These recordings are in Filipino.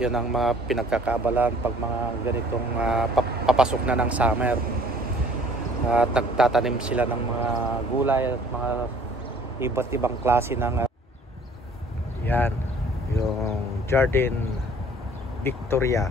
yun ang mga pinagkakaabalan pag mga ganitong pap- papasok na ng summer. At nagtatanim sila ng mga gulay at mga iba't ibang klase ng ah, yan yung Jardin Victoria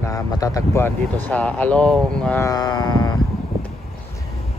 na matatagpuan dito sa along ah,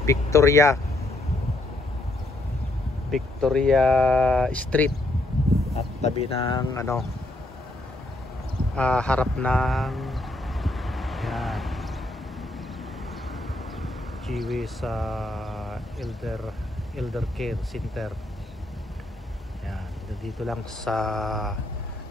Victoria. Victoria Street. At tabi ng ano ah, harap ng yan. Chiwi sa Elder Elder Care Center. Yan dito lang sa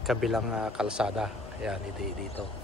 kabilang ah, kalsada. Yan ito dito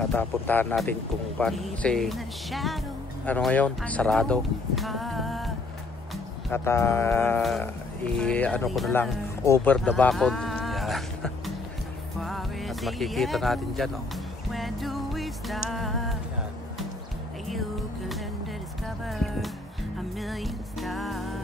at ah, puntahan natin kung paano kasi ano ngayon sarado. At ah, i ano ko na lang over the at makikita natin dyan oh. yan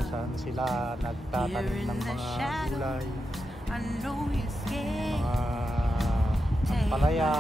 saan sila nagtatanim ng mga gulay? Mga ampalaya.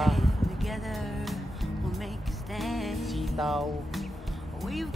sitaw.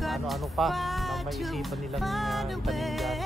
Ano-ano pa na may isipan nilang uh, itanim dyan?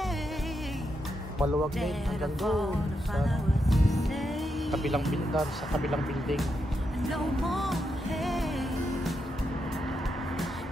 maluwag din hanggang doon. sa kabilang building sa kabilang building. No more hate.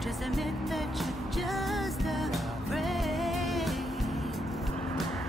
Just admit that you're just afraid.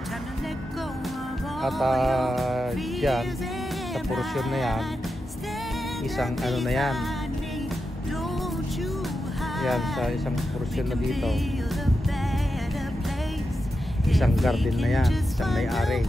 Time to let go of all At ah, your yan, fears sa and porosyon na yan, isang ano na yan, yan sa isang porosyon na dito, isang garden na yan, isang may-ari.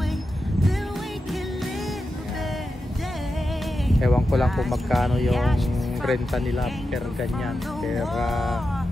Ewan ko lang kung magkano yung renta nila per ganyan, per ah,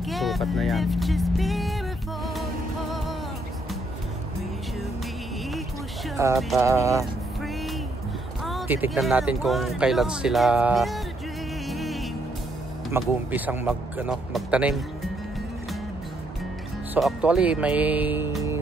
sukat na yan. At ah, titignan natin kung kailan sila mag-uumpisang mag, ano, magtanim. So actually may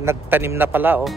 nagtanim na pala oh.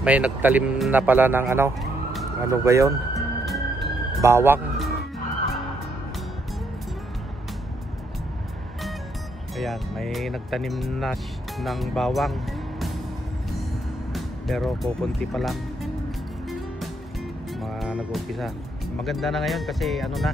May nagtalim na pala ng ano, ano ba 'yon? Bawang. Ayan, may nagtanim na ng bawang. Pero kukunti pa lang. Mga nag-umpisa. Maganda na ngayon kasi ano na.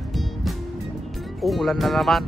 Uulan na naman.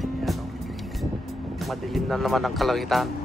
Ayan, oh. Madilim na naman ang kalangitan.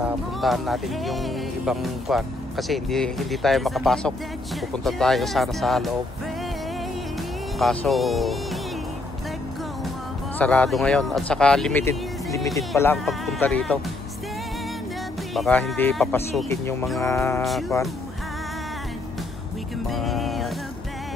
Ah, puntahan natin yung ibang kuan kasi hindi hindi tayo makapasok. Pupunta tayo sana sa loob. Kaso sarado ngayon at saka limited limited pa lang pagpunta rito. Baka hindi papasukin yung mga kuan mga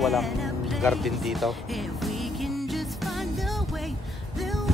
walang garden dito.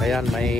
Ayan, may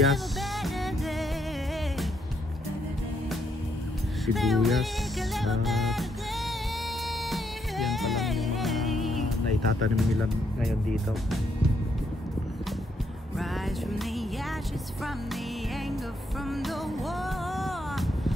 Sibuyas. Sibuyas. at yan pa lang yung mga naitatanim nila ngayon dito.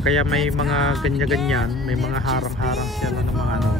Kaya may mga ganya-ganyan, may mga harang-harang sila ng mga ano.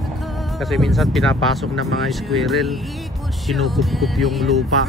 Kasi minsan pinapasok ng mga squirrel, sinukup-kup yung lupa.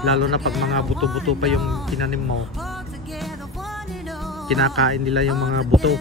Lalo na pag mga buto-buto pa yung tinanim mo, kinakain nila yung mga buto.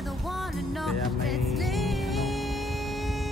Kaya may ano,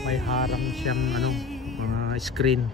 may harang siyang ano, mga screen.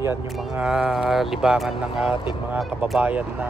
Yan yung mga libangan ng ating mga kababayan na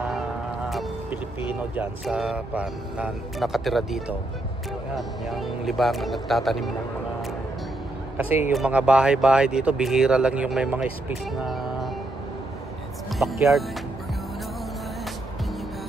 Pilipino dyan sa pan, na, nakatira dito. Yan, yung libangan nagtatanim ng mga kasi yung mga bahay-bahay dito bihira lang yung may mga space na backyard.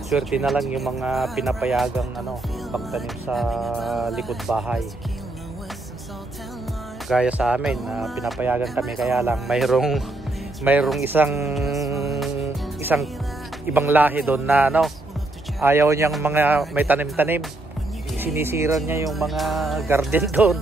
Swerte na lang yung mga pinapayagang ano pagtanim sa likod bahay. Kagaya sa amin na pinapayagan kami kaya lang mayroong mayroong isang isang ibang lahi doon na ano ayaw niyang mga may tanim-tanim. Sinisira niya yung mga garden doon.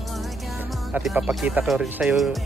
At ipapakita ko rin sa iyo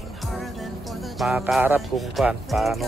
mga kaarap kung paan, paano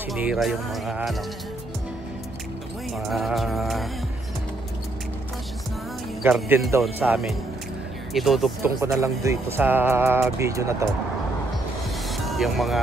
sinira yung mga ano mga garden doon sa amin. Idudugtong ko na lang dito sa video na to yung mga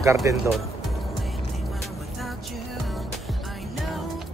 garden doon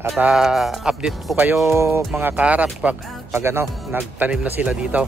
at ah, update po kayo mga kaarap pag, pag ano nagtanim na sila dito.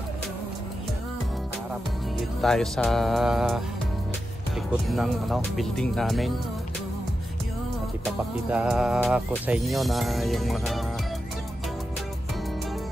Kaarap dito tayo sa likod ng ano, building namin. At ipapakita ko sa inyo na yung mga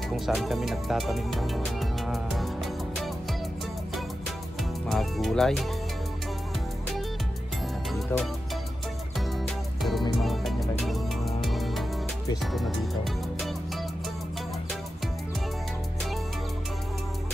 kung saan kami nagtatanim ng mga mga gulay. Dito pwesto na dito.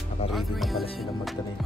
Nakaready na pala sila magtanim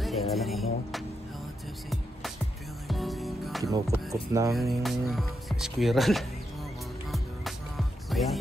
kaya lang ano kinukot-kot ng squirrel. Ayan.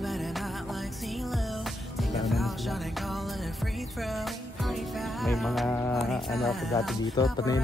May mga ano ako dati dito tanim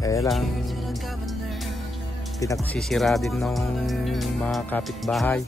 kaya lang pinagsisira din ng mga kapitbahay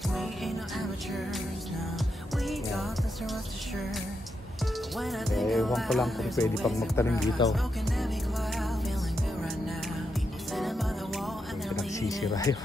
Eh, ewan ko lang kung pwede pang magtanim dito. Pinagsisira yun.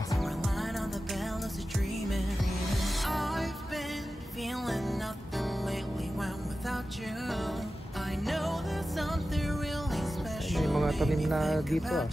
May mga tanim na dito ah.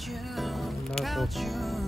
Ano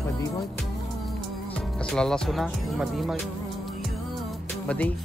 you. Madimay. Kaslalaso na. yung Madimay. Madi.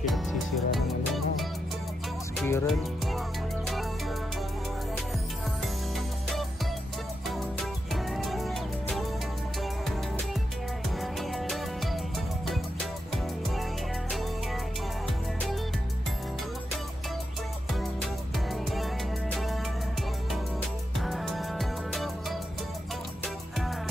Pinagsisira ng.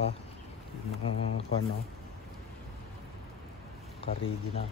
Pa. Mga kung ano. Karidi na.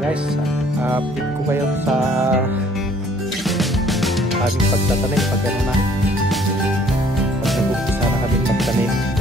Guys, uh, update ko kayo sa aming pagtatanim pag ano na. Pag nag-umpisa na kami magtanim.